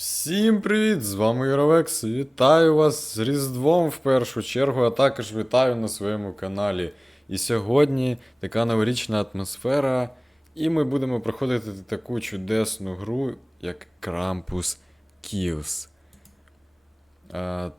Всім привіт! З вами Юровекс. Вітаю вас з Різдвом в першу чергу, а також вітаю на своєму каналі. І сьогодні така новорічна атмосфера, і ми будемо проходити таку чудесну гру, як Krampus Kills.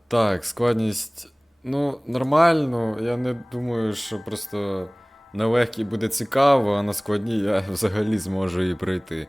Так, складність. Ну, нормально. Я не думаю, що просто на легкій буде цікаво, а на складній я взагалі зможу її пройти.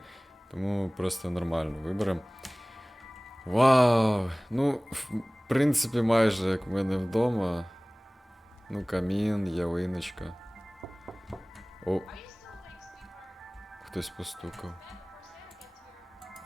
Тому просто нормально виберемо. Вау! Ну, в принципі, майже як в мене вдома. Ну, камін, ялиночка. О. Хтось постукав.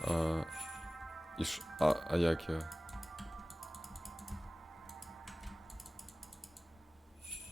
А, і ш... а, а як я?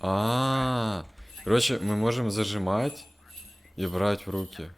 А, короче, мы можем зажимать и брать в руки.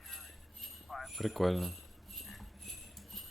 Прикольно.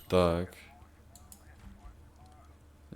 Так.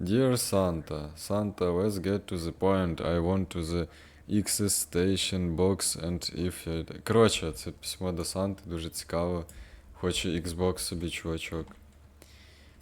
Dear Santa, Santa, let's get to the point. I want to the X station box and if you... Коротше, це письмо до Санти, дуже цікаво. Хоче Xbox собі, чувачок.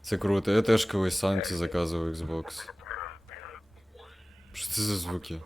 Це круто. Я теж колись Санті заказував Xbox. Що це за звуки?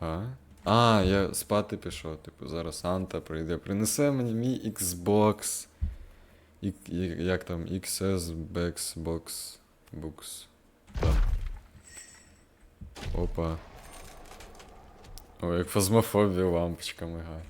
А? А, я спати пішов. Типу, зараз Санта прийде. Принесе мені мій Xbox. І, як там? XS, Bex, Box, Books. Так. Опа. О, як фазмофобія лампочка мигає.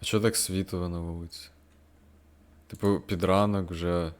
А чого так світло на вулиці? Типу, під ранок вже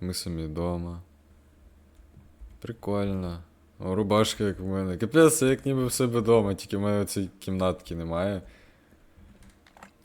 ми самі вдома. Прикольно. О, рубашка, як в мене. Капець, як ніби в себе вдома, тільки в мене цієї кімнатки немає.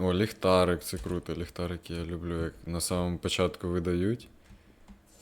О, ліхтарик, це круто, ліхтарики я люблю, як на самому початку видають.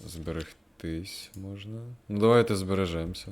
Зберегтись можна. Ну давайте збережемося.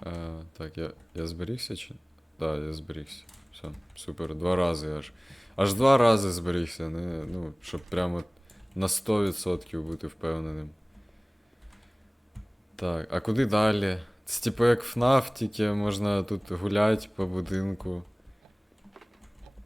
А, так, я, я зберігся чи. Так, да, я зберігся. Все, супер, два рази аж. Аж два рази зберігся, не, ну, щоб прямо на 100% бути впевненим. Так, а куди далі? Це типу як FNAF, тільки можна тут гуляти по будинку.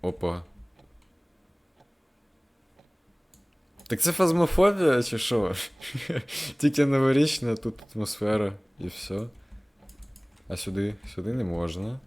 Опа. Так це фазмофобія чи що? Тільки новорічна, тут атмосфера і все. А сюди? Сюди не можна.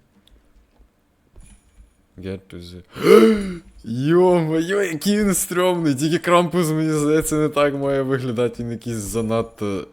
Get to the... Йо-моє, який він стрьомний! Тільки крампус, мені здається, не так має виглядати, він якийсь занадто.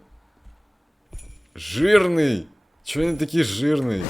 Жирний! Чого він такий жирний?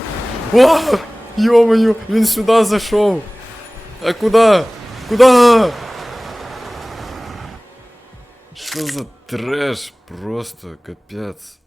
О! Йо-моє, він сюди зайшов! А куда? Куда? Що за треш? Просто капець.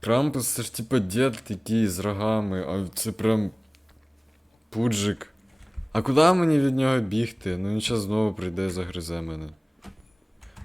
Крампус це ж типа дід такий з рогами, а це прям пуджик. А куди мені від нього бігти? Ну він зараз знову прийде і загризе мене.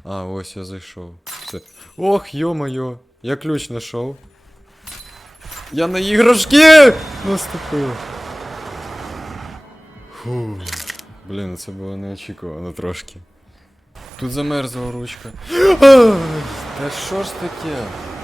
А, ось я зайшов. Все. Ох, йо-моє, я ключ знайшов. Я на іграшки наступив. Фу. Блін, це було неочікувано трошки. Тут замерзла ручка. Та що ж таке?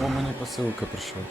О, мені посилка прийшла.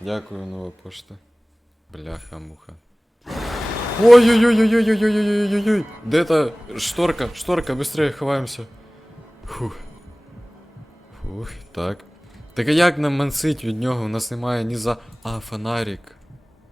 Дякую, нова пошта. Бляха, муха. Ой-ой-ой-ой-ой-ой-ой-ой-ой-ой-ой! Де та шторка? Шторка, быстрее ховаємося. Фух. Фух, так. Так а як нам мансить від нього? У нас немає ні за. А, фонарик.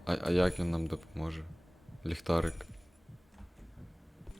А, а як він нам допоможе? Ліхтарик.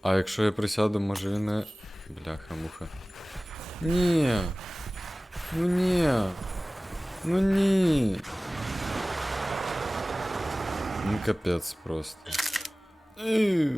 А якщо я присяду, може він не. Бляха, муха. Ні. Ну ні. Ну ні. Ну капець просто. Е.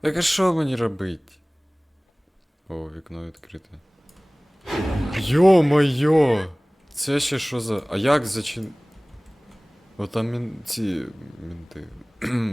Так а що мені робить? О, вікно відкрите. Йо-моє! Це ще що за. А як зачин. О, там мін... ці мінти.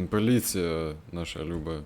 Поліція наша люба.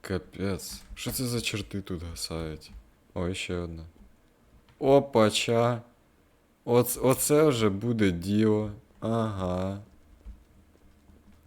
Капець. Що це за черти тут гасають? О, ще одна. Опача. Оц... Оце вже буде діло. Ага.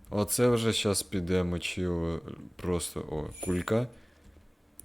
Оце вже щас піде мочило. Просто о, кулька.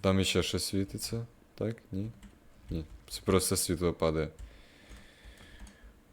Там іще щось світиться. Так? Ні? Ні. Це просто світло падає.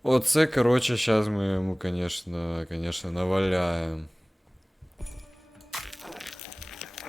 Оце, короче, зараз ми йому, конечно, конечно, наваляємо.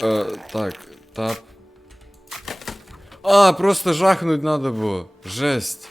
Е, так, тап. А, просто жахнуть надо було. Жесть.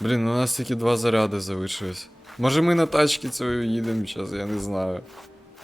Блін, у нас тільки два заряди залишилось. Може ми на тачці цією їдемо зараз, я не знаю.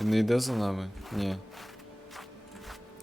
Він не йде за нами? Ні.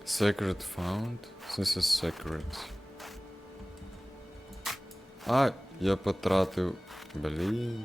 Secret found? This is secret. А, я потратив. Блін.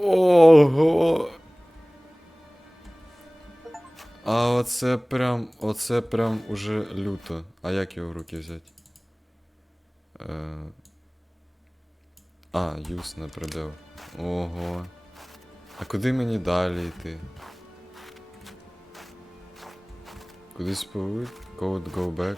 Ого. А оце прям, оце прям уже люто. А як його в руки взяти? Е... А, юз не продав. Ого. А куди мені далі йти? Кудись повуть? Code go back.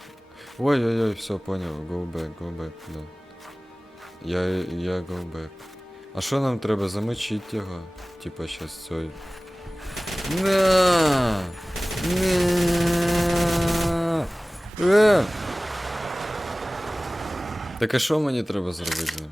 Ой-ой-ой, все, понял. Go back, go back, да. Я, я back. А що нам треба замочити його? Типа щас цей. На! На! Е! Так а що мені треба зробити?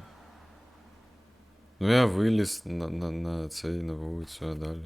Ну я виліз на, на, на цей на вулицю, а далі.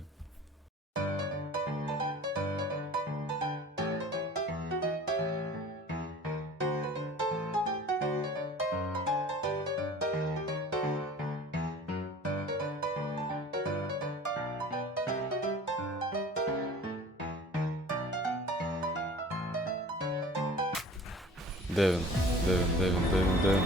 Де він? Де він? Де він? Де він? Де він?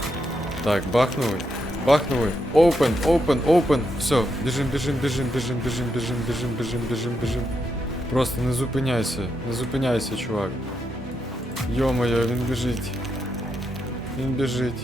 Так, бахнули. Бахнули. Open, open, open. Все, біжим, біжим, біжим, біжим, біжим, біжим, біжим, біжим, біжим, біжим. Просто не зупиняйся, не зупиняйся, чувак. Йо-моє, він біжить. Він біжить.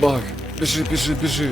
Бах! Біжи, біжи, біжи.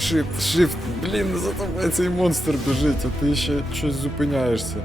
Shift, shift. Блін, за тобою цей монстр біжить, а ти ще щось зупиняєшся.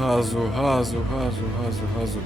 Газу, газу, газу, газу, газу.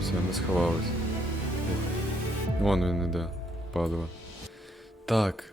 Все, не сховалось. Вон він іде, падла. Так.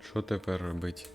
Що тепер робить?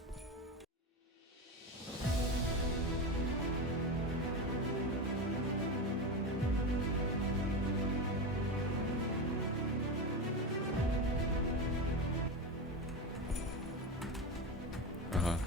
Ага.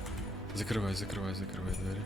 Закривай, закривай, закривай двері.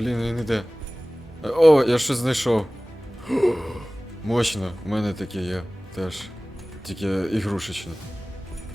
Блін, він іде. О, я щось знайшов. Мощно, в мене таке є теж. Тільки ігрушечне.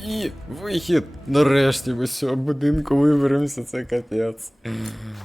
І вихід! Нарешті ми з цього будинку виберемося, це капець.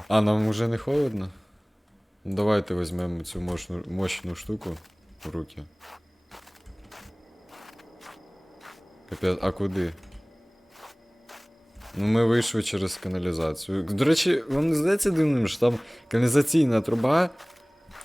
А нам уже не холодно? Давайте візьмемо цю мощну, мощну штуку в руки. Капець, а куди? Ну, ми вийшли через каналізацію. До речі, вам не здається дивним, що там каналізаційна труба.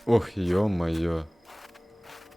Ох, йо-моє.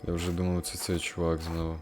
Я вже думав, це цей чувак знову.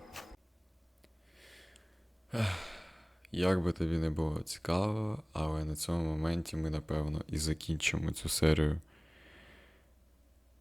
Як би тобі не було цікаво, але на цьому моменті ми, напевно, і закінчимо цю серію.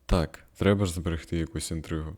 Так, треба ж зберегти якусь інтригу.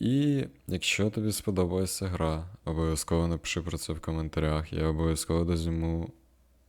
І якщо тобі сподобалася гра, обов'язково напиши про це в коментарях. Я обов'язково дозніму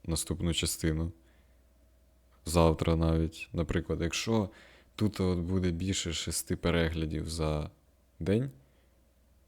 наступну частину. Завтра навіть. Наприклад, якщо тут от буде більше шести переглядів за день,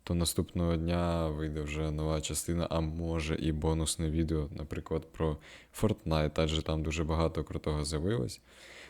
то наступного дня вийде вже нова частина, а може і бонусне відео, наприклад, про Fortnite, адже там дуже багато крутого з'явилось.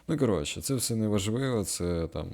Ну, коротше, це все не важливо, це там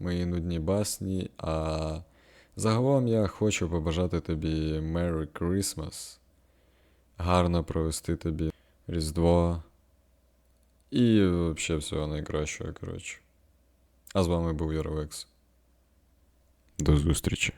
мої нудні басні. А загалом я хочу побажати тобі Merry Christmas. Гарно провести тобі Різдво. І взагалі всього найкращого, коротше. А з вами був Яровекс. До зустрічі.